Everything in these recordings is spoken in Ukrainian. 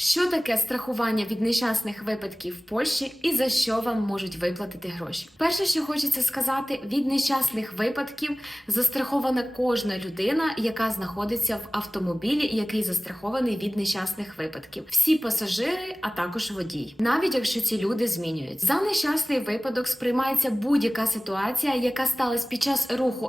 Що таке страхування від нещасних випадків в Польщі і за що вам можуть виплатити гроші? Перше, що хочеться сказати, від нещасних випадків застрахована кожна людина, яка знаходиться в автомобілі, який застрахований від нещасних випадків. Всі пасажири, а також водій, навіть якщо ці люди змінюють. За нещасний випадок сприймається будь-яка ситуація, яка сталася під час руху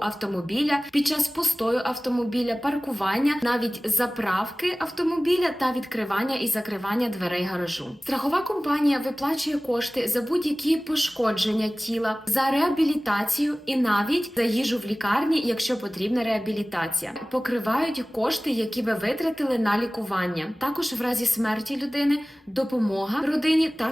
автомобіля, під час постою автомобіля, паркування, навіть заправки автомобіля та відкривання і закривання дверей гаражу. Страхова компанія виплачує кошти за будь-які пошкодження тіла, за реабілітацію і навіть за їжу в лікарні, якщо потрібна реабілітація. Покривають кошти, які ви витратили на лікування. Також в разі смерті людини допомога родині та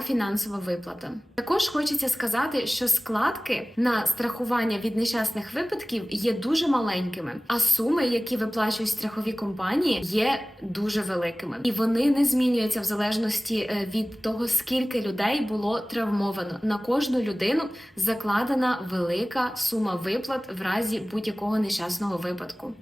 фінансова виплата. Також хочеться сказати, що складки на страхування від нещасних випадків є дуже маленькими, а суми, які виплачують страхові компанії, є дуже великими, і вони не змінюються в залежності е, від того, скільки людей було травмовано. На кожну людину закладена велика сума виплат в разі будь-якого нещасного випадку.